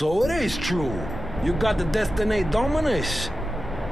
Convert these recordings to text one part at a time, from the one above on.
So it is true. You got the Destiny Dominus?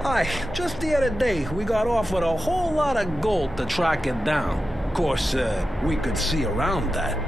Aye, just the other day, we got offered a whole lot of gold to track it down. Of course, uh, we could see around that.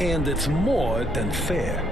And it's more than fair.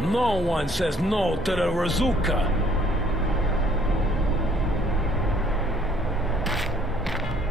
No one says no to the Razuka.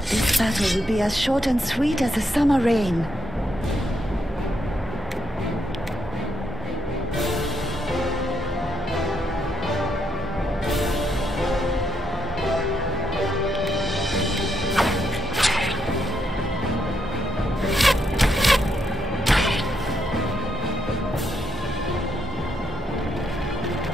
This battle will be as short and sweet as the summer rain.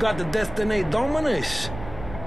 Got the Destiny Dominus?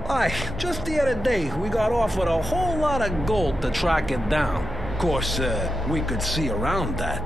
Aye, just the other day, we got offered a whole lot of gold to track it down. Of course, uh, we could see around that.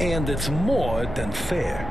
And it's more than fair.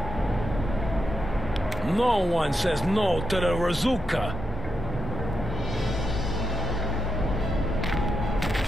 No one says no to the Razuka.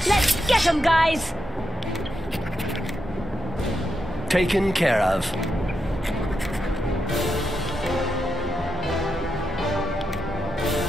Let's get him, guys! Taken care of.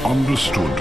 Understood.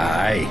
Aye.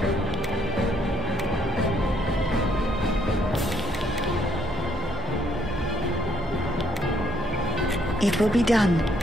It will be done.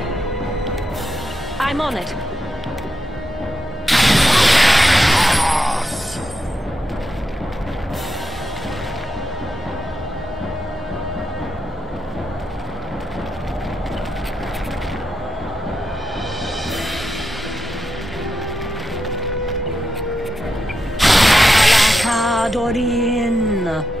Dorin.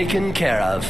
Taken care of.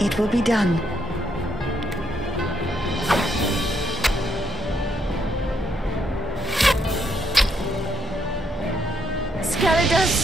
It will be done.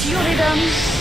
Scalidus Uridum.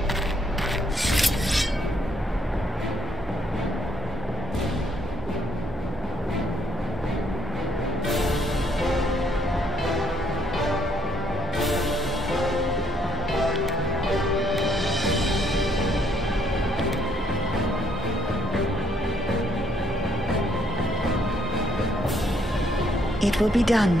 It will be done.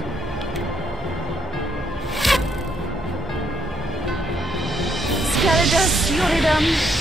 Scalidus Uridum.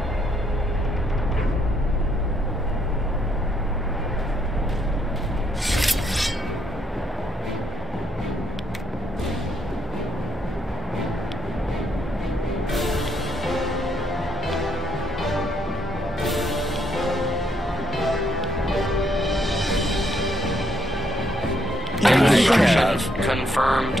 Confirmed.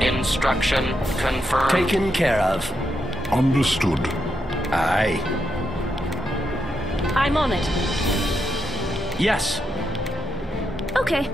Instruction confirmed. Taken care of. Understood. Aye. I'm on it. Yes. Okay.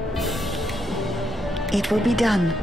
It will be done.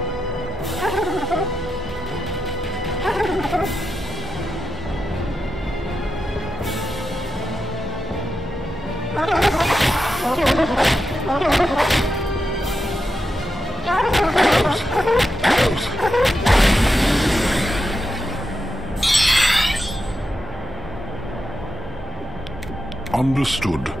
Understood.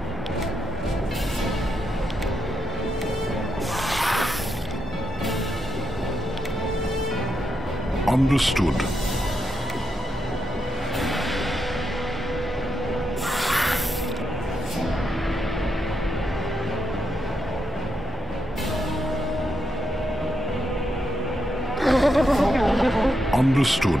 Understood.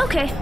Okay.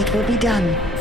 It will be done.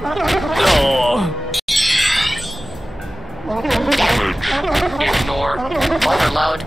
Damage. Ignore. Overload.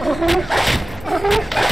Damage. Mm-hmm.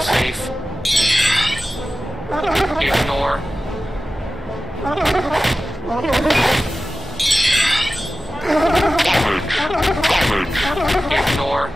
Safe. Ignore. Damage. Damage. Ignore.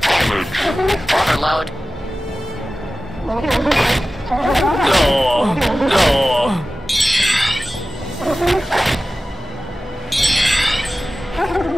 Damage. Overload. No. No. Damage.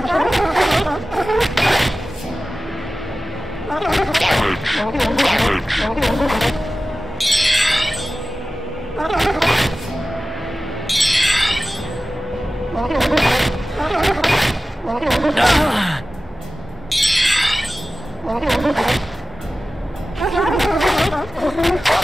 Damage.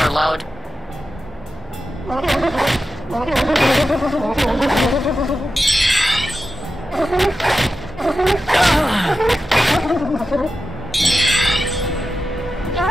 Overload. No.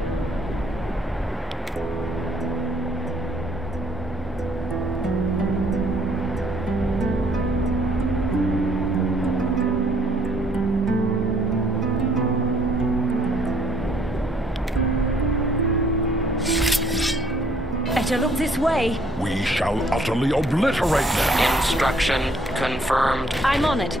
Better this way. We shall utterly obliterate them. Instruction confirmed. I'm on it.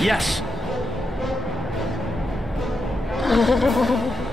Yes.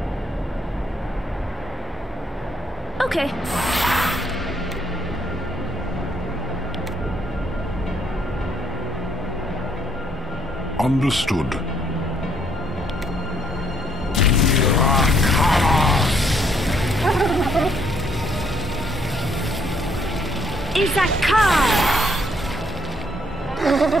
Oh,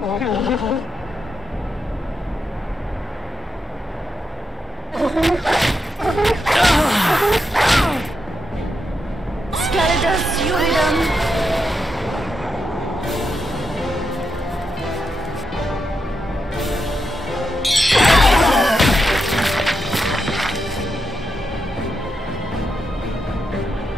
my God.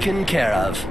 Taken care of.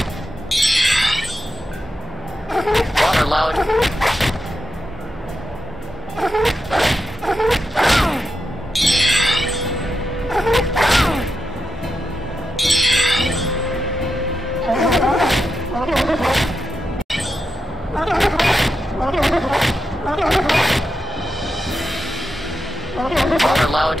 Overload.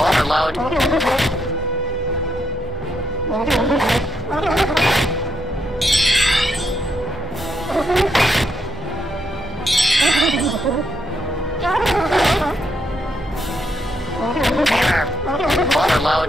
Overload. Overload.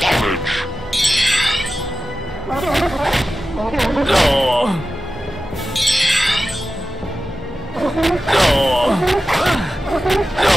Damage. Oh. Oh. No!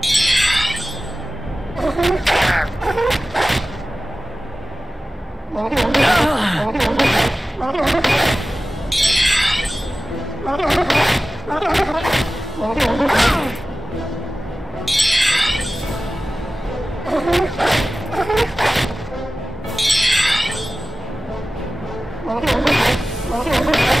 Ignore.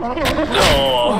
No.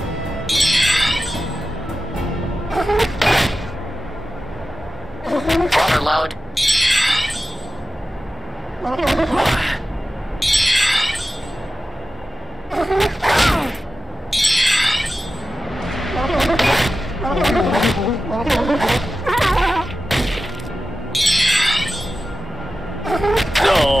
No.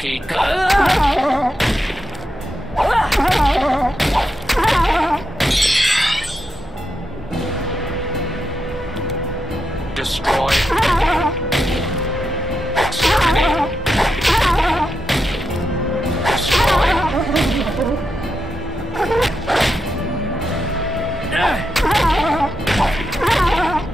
Peak.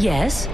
Yes?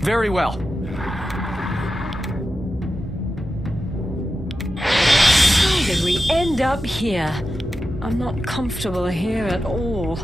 Very well. How did we end up here? I'm not comfortable here at all.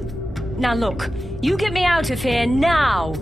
Now look, you get me out of here now!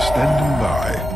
Standing by.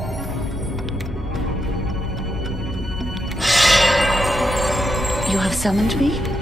You have summoned me?